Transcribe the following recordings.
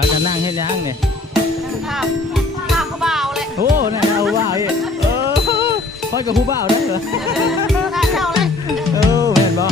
ากันนั่งเฮ็ดหยังเนี่ยข้าวข้าวเขาเบาเลยโอ้นี่นเอาว่าวอีกเออค่อยกับผู้บ่าวได้เหรอข้าวเจ้าเลยเออเห็นบ่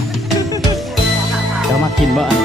เดี๋ยวมากินบ่อัน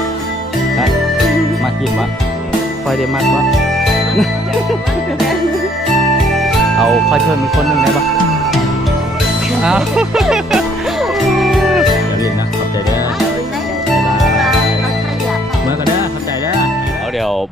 ฮะมากินบ่ค่อยได้มัดบ่เอาค่อยเพิ่มอีกคนหนึงได้บ่เอาอย่าลืมนะ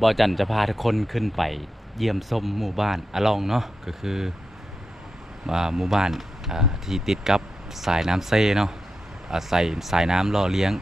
บอจันจะพาทุกคนขึ้นไปเยี่ยมชมหมู่บ้านอะลองเนาะก็คืออ่าหมู่บ้านาที่ติดกับสายน้ำเซเนาะาใส่สายน้ำล่อเลี้ยง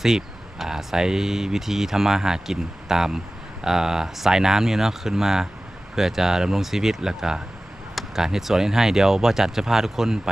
ซีบใช้วิธีทำมาหากินตามาสายน้ำนี่เนาะขึ้นมาเพื่อจะดำรงชีวิตแล้วก็การเฮ็ดสวนเฮ็ดให้เดี๋ยวบอจันจะพาทุกคนไป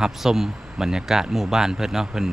รับชมบรรยากาศหมู่บ้านเพิ่นเนาะเพิ่น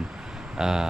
เอ่อ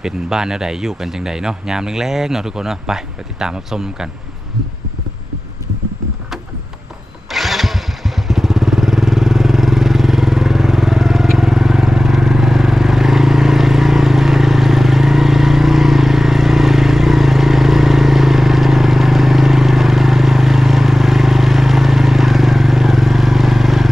เป็นบ้านแนวใดอยู่กันจังใดเนาะยามแรกๆเนาะทุกคนเนาะไปไปติดตามรับชมกัน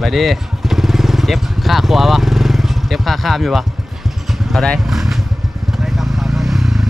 ไปดิเจ็บค่าขวาปะเจ็บค่าข้ามอยู่ปะเท่าได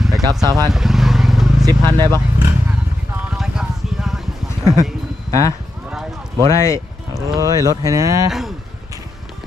ไปกับสามพันสิบพันได้ปะฮะบ่ได้โอ้ยลดให้นะ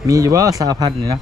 มีอยู่บ่สามพันนี่นะ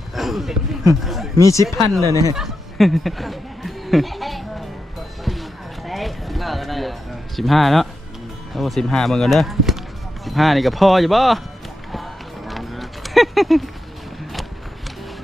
มีสิบพันเลยเนี่ยสิบห้าเนาะโอ้สิบห้าเบิ่งกันเด้อสิบห้านี่ก็พออยู่บ่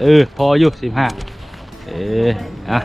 เออ พออยู่สิบห้าเอออะ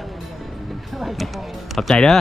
ขอบใจเด้อ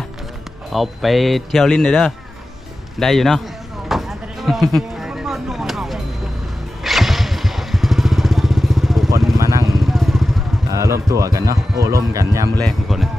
เอาไปเที่ยวลิ้นเลยเด้อได้อยู่เนาะ ผู้คนมานั่งร่วมตัวกันเนาะโอ้ร่มกันยามมื้อแรกทุกคนเลย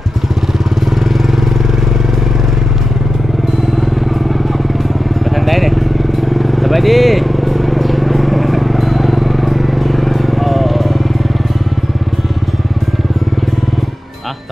ไปทางใดเนี่ยสบายดี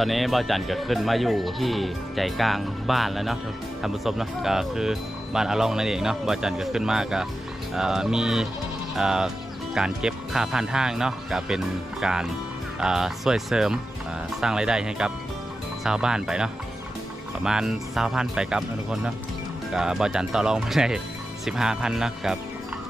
อนนี้บ่าวจันเก็ขึ้นมาอยู่ที่ใจกลางบ้านแล้วเนาะท่านผู้ชมเนาะก็คือบ้านอาลองนั่นเองเนาะบ่าวจันเก็ขึ้นมาก็มีการเก็บค่าผ่านทางเนาะก็เป็นการช่วยเสริมสร้างรายได้ให้กับชาวบ้านไปเนาะประมาณสาวพันไปกับทุกคนเนาะก็บ่าวจันต่อรองไปได้สิบห้าพันนาะครับ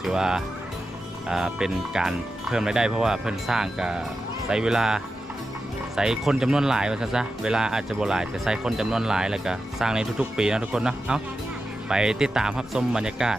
ถือว่าเอ่อเป็นการเพิ่มรายได้เพราะว่าเพิ่นสร้างก็ใช้เวลา ใส่คนจำนวนหลายว่าซะซะเวลาอาจจะบ่หลายแต่ใส่คนจำนวนหลายแล้วก็สร้างในทุก ๆ ปีนะทุกคนเนาะเอาไปติดตามครับชมบรรยากาศ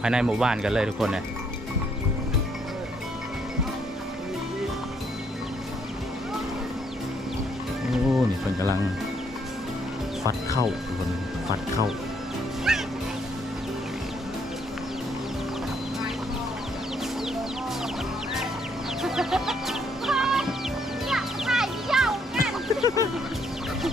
ภายในหมู่บ้านกันเลยทุกคนเนี่ยโอ้นี่เพิ่นกำลังฟัดเข้าทุกคนฟัดเข้า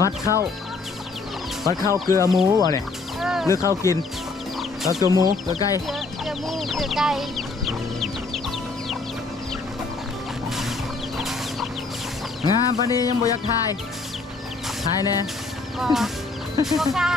ฟัดเข้าฟัดเข้าเกลือหมูบ่เนี่ยหรือเข้ากินแล้วเกลือหมูเกลือไก่เกลือมูเกลือไก่งามปานนี้ยังบ่อยากถ่ายถ่ายแน่ก็ก็ไก่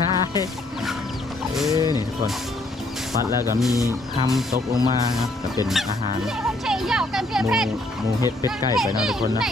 ถ่ายเอ้ยนี่ทุกคนฟัดแล้วก็มีทำตกลงมาครับก็เป็นอาหารใช่ยาวกันเพียหมูเพชรหมูเห็ดเป็ดไก่ไปนะทุกคนนะ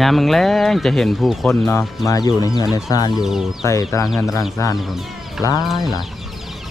ยามมึงแรงจะเห็นผู้คนเนาะมาอยู่ในเฮือนในซ่านอยู่ใต้ตารางเฮือนตารางซ่านทุกคนหลายหลาย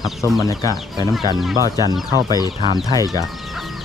รับชมบรรยากาศไปน้ำกันบ้าจันเข้าไปถามไทยกะ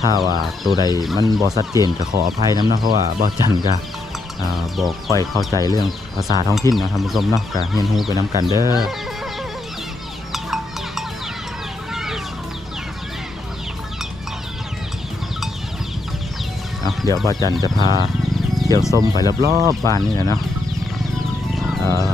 ถ้าว่าตัวใดมันบอชัดเจนก็ขออภัยน้ำเนาะเพราะว่าบ้าจันก็อ่าบอกค่อยเข้าใจเรื่องภาษาท้องถิ่นเนาะท่านผู้ชมเนาะก็เรียนรู้ไปน้ำกันเด้อเอาเดี๋ยวบาจันจะพา เที่ยวส้มไปรอบๆบ้านนี่แหละเนาะเอ่อ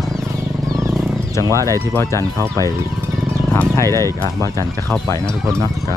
จังหวะใดที่บ่าจันเข้าไปถามไทยได้ก็บ่าจันจะเข้าไปนะทุกคนเนาะก็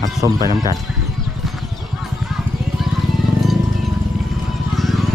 รับส้มไปน้ำกัน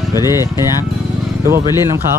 ไปดิเฮ้ยยังคือบอกไปเล่นน้ำเขา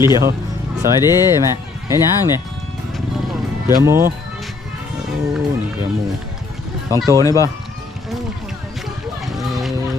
เลี้ยวสวัสดีแม่เห็นยังเนี่ยเกลือหมูโอ้นี่เกลือหมูสองตัวนี่บ่เอ้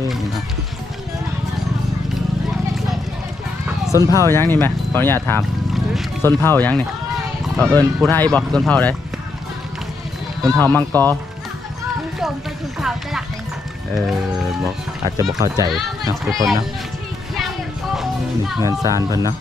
ยนี่เนาะส้นเผายังนี่แม่ขออนุญาตถามส้นเผายังนี่เราเอิญผู้ไทยบอกส้นเผาได้ส้นเผามังกรจมไปถึงเขาจะหลักเลยเออบอกอาจจะบอกเข้าใจนะทุกคนนะเงินซานเพิ่นเนาะ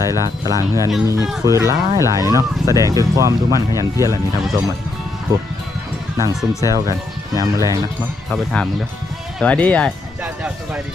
ใส่ละตารางเฮือนนี่มีฟืนหลายหลายเนาะแสดงถึงความดุมั่นขยันเพียรอะไรนี่ท่านผู้ชมอะโอ้นั่งซุ่มแซวกันยามมอแรงนะมาเข้าไปถามมึงเด้อสวัสดีไอ้จ้าจ้าสบายดี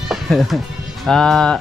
เอ่อ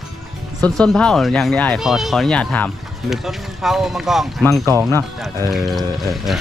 ส้นส้นเผาอย่างนี้ไอ้ขอขออนุญาตถามหรือต้นเผามังกรมังกรเนาะจ้ะเออเออเออ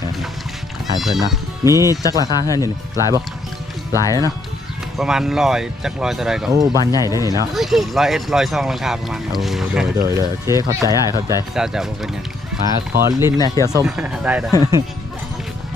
เออหายเพิ่นเนาะมีจักราคาเฮือนอยู่นี่หลายบ่หลายแล้วเนาะ ประมาณร้อยจักร้อยเท่าไรก่อนโอ้บ้านใหญ่ได้นี่เนาะร้อยเอ็ดร้อยช่องหลังคาประมาณนั้นโอ้โดยโดยโดยโอเคเข้าใจได้เข้าใจจ้าจ้าบ่เป็นหยังมาขอลิ้นแน่เที่ยวส้ม ได้ได้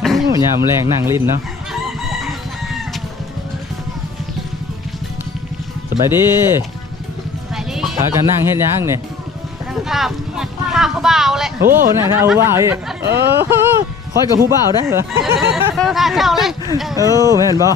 โอ้ยามแรงนั่งลิ้นเนาะสบายดีไปดิพากันนั่งเฮ็ดหยังเนี่ยนั่งภาพภาพเขาเบาเลยโอ้นั่งข้าผู้บ่าวอีกเออคอยกับผู้บ่าวได้เหรอ ถ้าเจ้าเลย เออแม่นบ่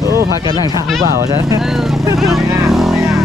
โอ้พากันนั่งท่าผู้บ่าวซะไม่น่าไม่น่า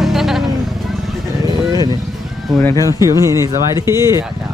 เออนี่หมูนังเทิงอยู่มีนี่สบายดีจ้าจ้า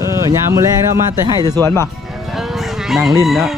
เออยามมื้อแรงเนาะมาแต่ให้แต่สวนบ่นั่งลิ้นเนาะ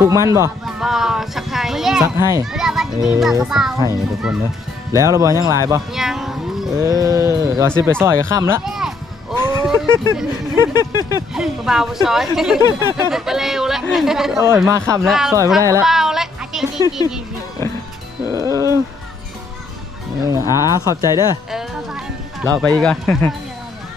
ปลูกมันบ่บอชักไทยซักให้เออซักให้นะทุกคนเนอะแล้วเราบอยังหลายบ่ยังเออก็สิไปซอยกับค่ำแล้วโอ้ยเบาๆซอยไปเร็วแล้วโอ้ยมาค่ำแล้วซอยไม่ได้แล้วเบาๆแล้ว จริงจริงจริงจริงเออเอออ่าขอบใจเด้อ เออเราไปอีกก่อน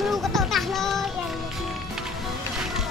ลูกก็ตกตักเลย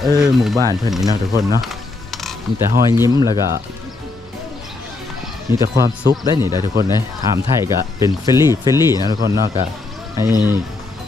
เออหมู่บ้านเพิ่นนี่เนาะทุกคนเนาะ มีแต่ห้อยยิ้มแล้วก็ มีแต่ความสุขได้นี่ได้อทุกคนเลยถามไทยก็เป็นเฟรนลี่เฟรนลี่นะทุกคนเนาะก็ให้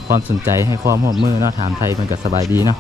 ความสนใจให้ความร่วมมือเนาะถามไทยมันก็สบายดีเนาะ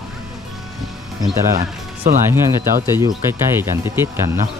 เงินแต่ละหลัง ส่วนหลายเฮือนกับเจ้าจะอยู่ใกล้ ๆ กันติดๆกันเนาะ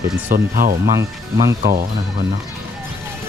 เป็นซนเผ่ามังมังกอนะทุกคนเนาะ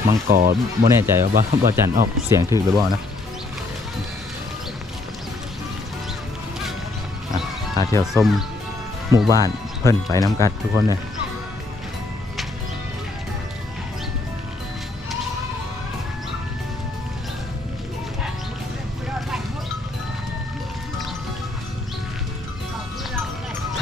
มังกอบ่แน่ใจว่าบ่จันออกเสียงถูกหรือบ่นะอะพาเที่ยวส้มหมู่บ้านเพิ่นไปน้ำกัดทุกคนเลย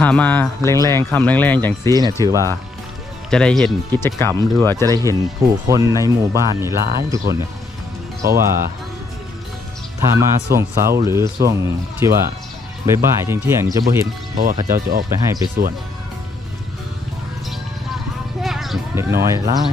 ถ้ามาแรงๆคำแรงๆอย่างซีเนี่ยถือว่าจะได้เห็นกิจกรรมหรือว่าจะได้เห็นผู้คนในหมู่บ้านนี่หลายทุกคนเนี่ยเพราะว่าถ้ามาช่วงเช้าหรือช่วงที่ว่าบ่ายๆเที่ยงๆนี่จะบ่เห็น เพราะว่าเขาเจ้าจะออกไปให้ไปส่วน เด็กน้อยหลาย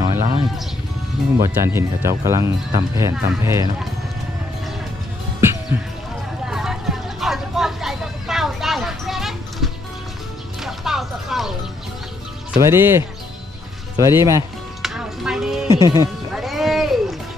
น้อยหลายบ่จันเห็นเขาเจ้ากำลังตำแผ่นตำแพ่เนาะ สวัสดี สวัสดีไหมเอาสบายดี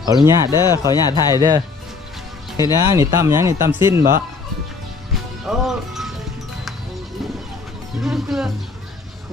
ขออนุญาตเด้อขออนุญาตถ่ายเด้อเห็นยังนี่ตั้มยังนี่ตั้มสิ้นบ่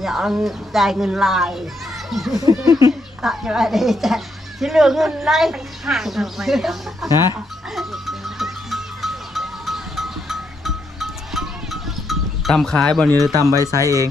อย่าเอาจ่ายเงินลายก็จะไปได้จ่ายที่เหลือเงินได้ห่างกันไปแล้วฮะตั้มขายบ่นี่หรือตั้มใบไซเอง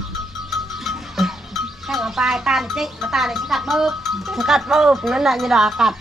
ถ้าเอาไปตา เจ๊มาตาเลยสกัดเบิกสกัดปุ๊บนั่นน่ะยาดากัด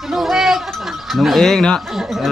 จะดูเองน้องเองเนาะเอ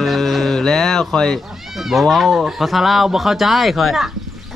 อแล้วคอยบ่เว้าภาษาลาวบ่เข้าใจคอยน่ะ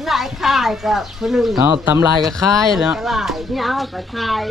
นายขายกับคนหนึ่งเอาตำลายก็คายเนาะกระลายเนี่ยเอาไปขาย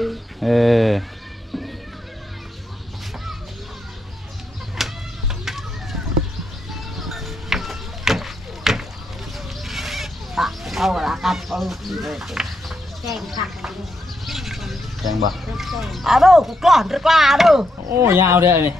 เออปะเอาละกัดปุ๊บเลยแจ้งค่ะ แจงบ่เอาดูกูกล้อนตะกล้าดูโอ้ยาวเด้อนี่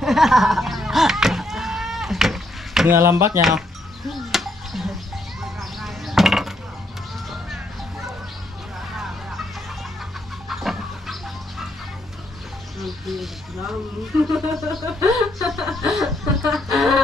เนื้อลำบักยาว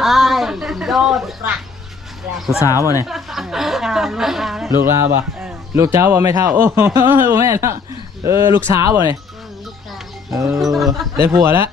ไอ้โดนปลักผู้สาวบ่เนี่ยข้าวลูกข้าวเลยลูกลาวบ่เออลูกเจ้าบ่ไม่เท่าโอ้แม่นเนาะเออลูกสาวบ่เนี่ยลูกข้าวเอเออได้ผัวแล้ว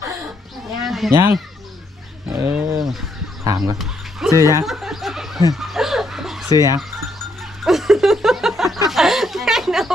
ย่างยังเออถามก่อนซื้อยัง ซื้อยัง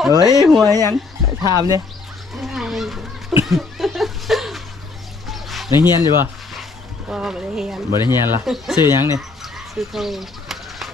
เฮ้ยหัวยังถามเนี่ยได้เฮียนอยู่ป่ะก็ไม่ได้เฮียนบ่ได้เฮียนละซื้อยังเนี่ยคือโทร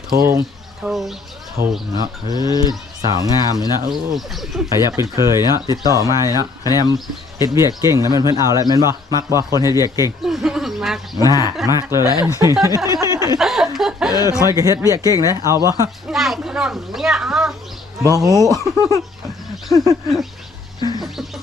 โทงโทรโทงเนาะเฮ้ยสาวงามเลยนะโอ้ใครอยากเป็นเคยเนาะติดต่อมาเลยเนาะคะแนนเฮ็ดเวียกเก่งแล้วแมันเพิ่นเอาแล้วแม่นบ่มักบ่คนเฮ็ดเวียกเก่งมากน่ามากเลยเออคอยกับเฮ็ดเวียกเก่งเลยเอาบ่ได้ขนมเนี่ยฮะบ่ฮู้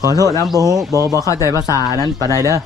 ขอโทษนะบ่ฮู้บ่บ่เข้าใจภาษานั้นปานใดเด้อ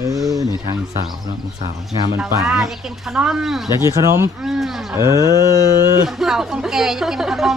เออนี่ทางสาวเนาะทางสาวงามมันแต่ป่าว่าเนาะจะกินขนมอยากกินขนม อืมเออคนเฒ่าคนแก่จะกินขนม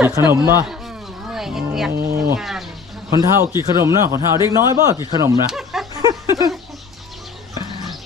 กินขนมบ่ อืมเมื่อยเฮ็ดเวียกเฮ็ดงานคนเฒ่ากินขนมเนาะคนเฒ่าเด็กน้อยบ่กินขนมนะ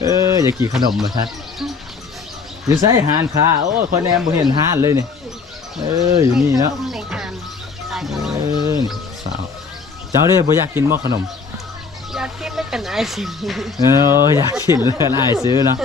เอออยากกินขนมมาชัดอยู่ไสหานค้าโอ้ยคนแนมบ่เห็นหานเลยนี่เอออยู่นี่เนาะตุ้มในทานได้ขนมเออนี่สาว เจ้าเด้บ่อยากกินบ่ขนม อยากกินไม่กันไอซิเอออยากกินเลยกันอายซื้อเนาะ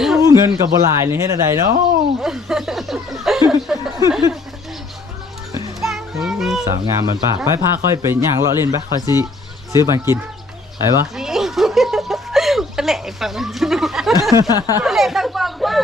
อู้เงินกับบหลายนี่เฮ็ดอะไรเนาะอู้สาวงามมันป้าไปพาค่อยไปย่างเลาะเล่นไปค่อยสิซื้อมากินไปปะเละฝั่งนั้นเลยต้องบอกว่า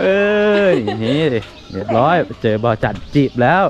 เอ้ยนี่ดิเรียบร้อยเจอบ่อจัดจีบแล้ว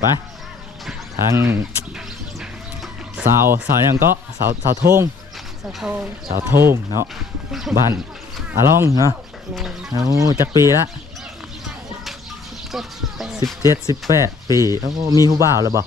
ไปทางสาวสาวหยังก็สาวสาวทง สะโทรสาวทงเนาะบ้านอาล่องเนาะแม่โอ้จักปีละเจ็ดแปดสิบเจ็ดสิบแปดปีโอ้มีผู้บ่าวแล้วบอก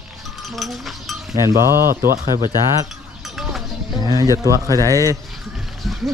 แม่นบ่ตัวเคยประจักเอออย่าตัวเคยได้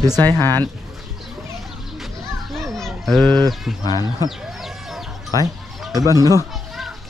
อยู่ไซหานเออหานไปไปเบิ่งดู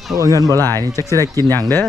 โอ้เงินบ่หลายนี่จักสิได้กินอย่างเด้อ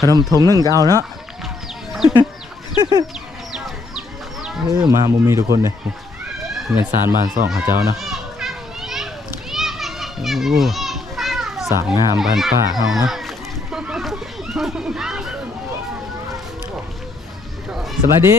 ขนมทงหนึงก็เอาเนาะ เออมาบ่มีทุกคนเลยเงินสารบ้านซ่องเขาเจ้าเนาะโอ้สาวงามบ้านป้าเฮาเนาะสบายดี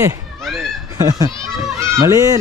มาลิน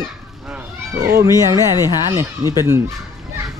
โอ้ มีอย่างแน่นี่ฮานนี่นี่เป็น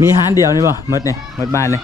มีฮานเดียวนี่ป่ะมดนี่มดบ้านนี่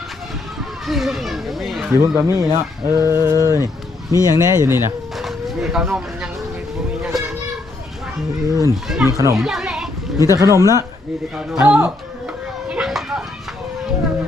อยู่พุ่นก็มีเนาะเออนี่มีอย่างแน่อยู่นี่นะมีขนมยังมีบ่มียังเออนี่มีขนม มีแต่ขนมนะมีแต่ขนมอัน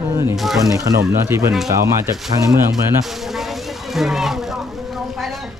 เออนี่ทุกคนนี่ขนมเนาะที่เพิ่นก็เอามาจากทางในเมืองเพิ่นนะ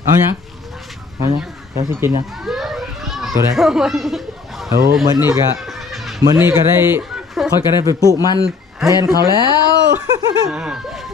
เอายังเอายังเจ้าสิกินยังตัวใดโอ้เหมือนนี่ก็เหมือนนี่ก็ได้ค่อยก็ได้ไปปลูกมันแทนเขาแล้วอ่า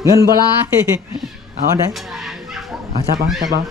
เงินบ่หลายเอาอันใดเอาจับเอาจับเอา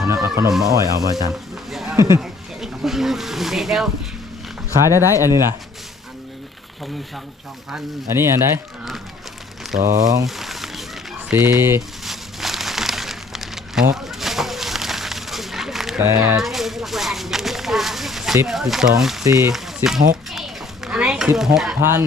ทางสาวงามเพนนะเอาขนมมาอ้อยเอามาจังเดี๋ยวขายได้ได้อันนี้นะอันนี้ชมช่องช่องพันอันนี้อันใดอ่าสองสี่หกแปดสิบสิบสองสี่สิบหกสิบหกพัน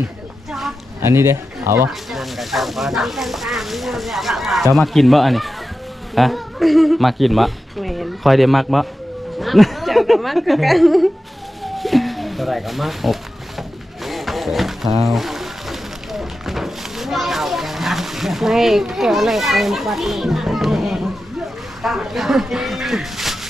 อันนี้เด้เอาปะนั่นก็ช่องพันเจ้ามากินบ่อันนี้ฮะมากินบ่แม่นค อยได้มักบ่เจ้ากับมันคือกันเท่าไหร่ก็มาหกแปดเก้าไม่เกี่ยวอะไรเป็นวัดเลย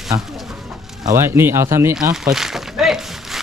เอาเอาไว้ นี่เอาซ้ำนี้ เอาคอย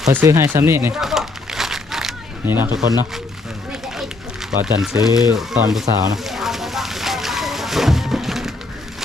คอยซื้อให้ซ้ำนี้นี่นี่นะทุกคนเนาะว่าจันซื้อตอนผู้สาวนะ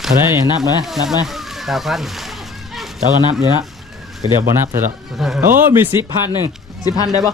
เท่าไหรนี่นับไหมนับไหม เก้าพันเจ้าก็นับอยู่นะก็เดี๋ยวบ่นับเลยหรอกโอ้มีสิบพันหนึ่งสิบพันได้ปะ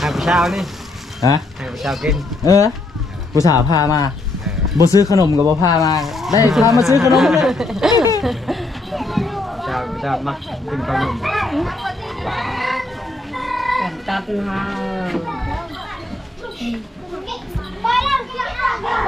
ให้ผู้เช้านี่ฮะให้ผู้เช้ากินเออผู้สาวพามาบ่ซื้อขนมกับบ่พามา ได้พามาซื้อขนมเช้าผู้เช้ามากินขนมตัดมา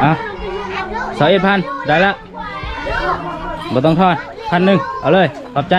อะสองเอ็ดพันได้ละบ่ต้องทอนพันหนึ่งเอาเลย ขอบใจ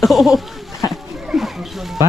โอ้โหไป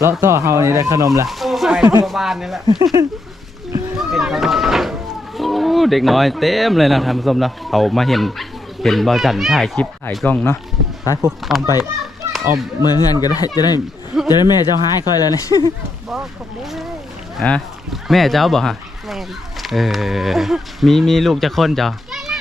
เลาะต่อเฮานี่ได้ขนมละโอ้ไปทั่วบ้านนี่แหละเป็นขนมโอ้เด็กน้อยเต็มเลยนะท่านผู้ชมเนาะเขามาเห็นเห็นบอจันถ่ายคลิปถ่ายกล้องเนาะซ้ายพวกอ้อมไปอ้อมเมืองเงินก็ได้จะได้จะได้แม่เจ้าหายค่อยแล้วเนี่ยบอกผมได้เลย ฮะแม่เจ้าบอกฮะแม่นเออ มีมีลูกจะคนเจ้า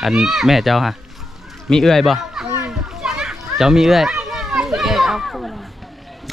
อันแม่เจ้าฮะมีเอื้อยบ่นี่เจ้ามีเอื้อยนี่เอ๋เอาคู่นะ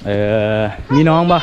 เออ มีน้องบ่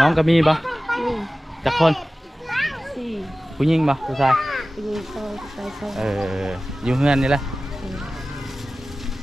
น้องก็มีบ่นี่จะคนสี่ผู้หญิงบ่ผู้ชายปีนี้ซอยไปซอยเอออยู่เฮือนนี่แหละ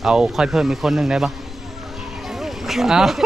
เอาค่อยเพิ่มอีกคนหนึงได้บ่เอาผู้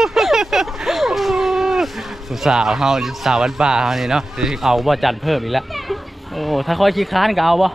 สาวเฮาสาววันป่าเฮานี่เนาะจะเอาบ่จันเพิ่มอีกแล้วโอ้ถ้าค่อยขี้ค้านก็เอาบ่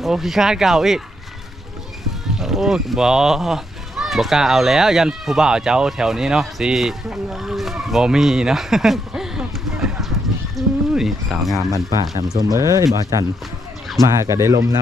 โอ้ขี้ค้านเก่าอีกโอ้บ่บ่กล้าเอาแล้วยันผู้บ่าวเจ้าแถวนี้เนาะสิมันบ่มีบ่มีเนาะอุ้ยสาวงามบันป่าทำส้มเอ้ยบ่าวจันมาก็ได้ลมน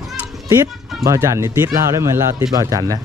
ำติดบ่าวจันนี่ติดเล่าวได้เหมือนเราติดบ่าวจันนะ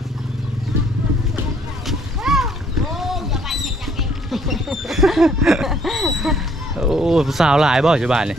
โอ้ผู้สาวหลายบ่จุบานนี่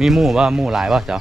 มีหมู่บ่หมู่หลายบ่เจ้า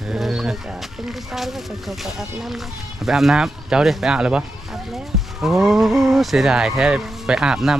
เอนี่อเขาก็เป็นผู้สาวแล้วก็เขาไปอาบน้ำนะเอาไปอาบน้ำเจ้าเด้ไปอาบเลยบ่อาบแล้วโอ้เสียดายแท้ไปอาบน้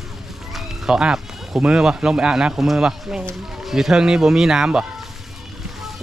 ำเขาอาบคูมือบ่ลงไปอาบน้ำคูมือบ่แม่นอยู่เทิงนี้บ่มีน้ำบ่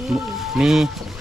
นี่มี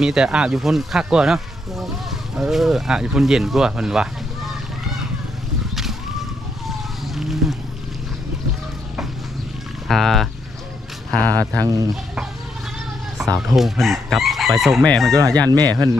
มีแต่อาบอยู่พุ่นคักกว่าเนาะแม่นเอออาบอยู่พุ่นเย็นกว่าเพิ่นว่าอืมพาพาทางสาวโทงเพิ่นกลับไปส่งแม่เพิ่นก็ว่าย่านแม่เพิ่น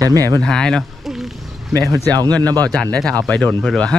ย่านแม่เพิ่นหายเนาะแม่เพิ่นจะเอาเงินน้ำเบาจันได้ถ้าเอาไปดนเพิ่นว่า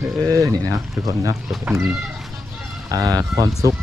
เออนี่นะทุกคนเนาะก็เป็นอ่าความสุข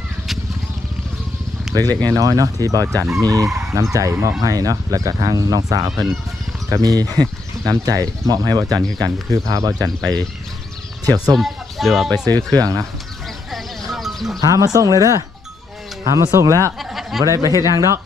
เล็กๆน้อยๆเนาะที่เบาจันมีน้ำใจมอบให้เนาะแล้วก็ทางน้องสาวเพิ่นก็มีน้ำใจมอบให้เบาจันคือกันก็คือพาเบาจันไป ที่ยวส้มหรือว่าไปซื้อเครื่องนะพามาส่งเลยเด้อพามาส่งแล้วบ่ได้ไปเฮ็ดหยังดอก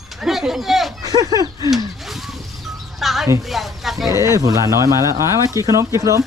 ตายนี่เปลี่ยนกัดเด็เอ๊ะผุนหลานน้อยมาแล้วอ้าวมากินขนมกินขนม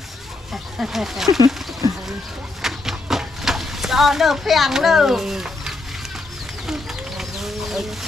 จอเด้อเพียงเด้อ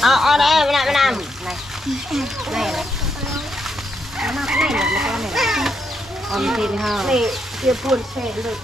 เอาเอาได้ไม่ได้ไม่ได้อ อมสินเฮานี่เกี่ยวพูนเสร็จเลย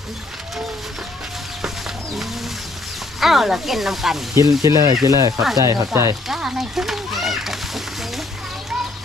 อ้าวแล้วกินน้ำกันกินกินเลยกินเลยขอบใจขอบใจ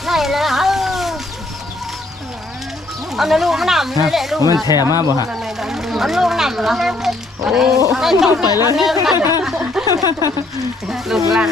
ได้แล้วเอาเอาในลูกมันนำฮะเลยลูกมันแถมมาบ่ฮะเอาลูกนำเหรอโอ้ไม่ต้องไปเลยลูกหลาน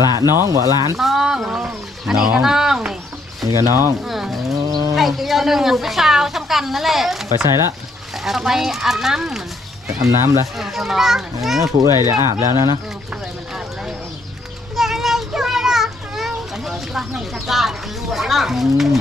หลานน้องบ่หลานน้องอันนี้ก็น้องนี่ นี่ก็น้องโอ้ไอ้กินยาหนึ่งผู้ชาวทำกันนั่นแหละไปใส่ละเขาไปอาบน้ำมันไปอาบน้ำละเออเขาน้องน่ะเออผู้เอ่ยเดี๋ยวอาบแล้วนะเนาะเออเปื่อยมันอาบแล้วกล้าเป็นลูกเนาะอืม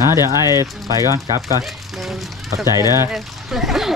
อะเดี๋ยวไอ้ไปก่อนกลับก่อนเดินขอบใจเด้อ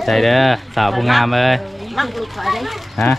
ใจเด้อสาวผู้งามเลย มักลูกคอยได้ฮะ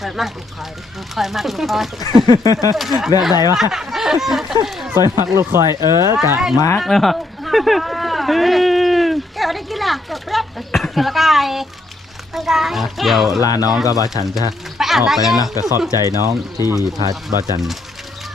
คอยมักลูกคอยคอยมากลูกคอยเลือกใจวะคอยมักลูกคอย เออกะมาร์กเนาะแกได้กินอะเกือบแล้วกระกายไม่ได้อะเดี๋ยวลาน้องกับบาฉันจะออกไปแล้วนะก็ขอบใจน้องที่พาบาจัน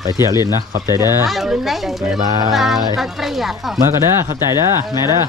ไปเที่ยวเล่นนะขอบใจเด้อเดินได้บ๊ายบาตายยตายเปรียดเมื่อก็เด้อขอบใจเด้อแม่เด้อ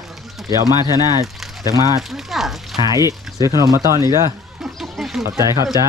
เดี๋ยวมาเธอหน้าจะมาไม่จ้ะหายอีกซื้อขนมมาต้อนอีกเด้อ ขอบใจขอบใจ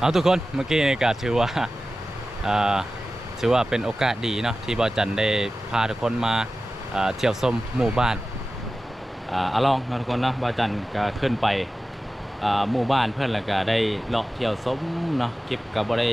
เอาทุกคนเมื่อกี้นี่ก็ถือว่าถือว่าเป็นโอกาสดีเนาะที่บอจันได้พาทุกคนมาเที่ยวชมหมู่บ้านอาลองนะทุกคนเนาะบอจันก็ขึ้นไปหมู่บ้านเพื่อนแล้วก็ได้เลาะเที่ยวชมเนาะคลิปก็บได้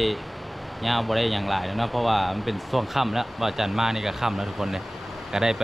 ยาวบได้อย่างหลายแล้วเนาะเพราะว่ามันเป็นช่วงค่ำแล้วบอจันมานี่ก็ค่ำแล้วทุกคนเลยก็ได้ไป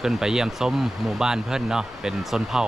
ขึ้นไปเยี่ยมสมหมู่บ้านเพื่อนเนาะเป็นชนเผ่า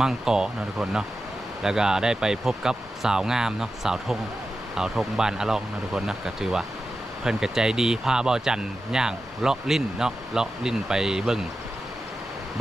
มั่งกอเนาะทุกคนเนาะ แล้วก็ได้ไปพบกับสาวงามเนาะสาวทงสาวทงบ้านอลองนะทุกคนนะก็ถือว่าเพิ่นก็ใจดีพาเบาจันย่างเลาะลิ้นเนาะเลาะลิ้นไปเบิ่ง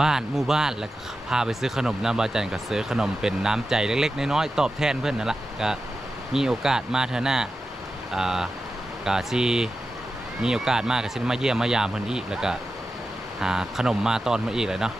บ้านหมู่บ้านแล้วก็พาไปซื้อขนมนะเบาจันก็ซื้อขนมเป็นน้ำใจเล็ก ๆ น้อยๆตอบแทนเพื่อนนั่นแหละก็มีโอกาสมาเถอหน้าอ่ากาซีมีโอกาสมากก็สิได้มาเยี่ยมมายามเพิ่อนอีกแล้วก็หาขนมมาตอนมาอีกเลยเนาะ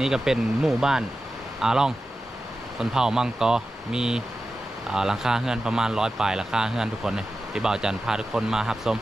นี่ก็เป็นหมู่บ้านอาล่อง คนเผ่ามังกอมีหลังคาเฮือนประมาณร้อยปลายหลังคาเฮือนทุกคนเลยที่บ่าวจันพาทุกคนมารับชม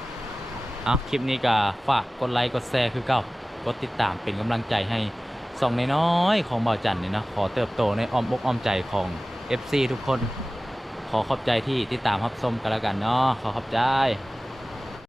เอาคลิปนี้ก็ฝากกดไลค์กดแชร์คือเก่ากดติดตามเป็นกำลังใจให้ส่องน้อยๆของบ่าวจันเนี่ยนะขอเติบโตในอ้อมอกอ้อมใจของ FC ทุกคน ขอขอบใจที่ติดตามรับชมกันแล้วกันเนาะขอขอบใจ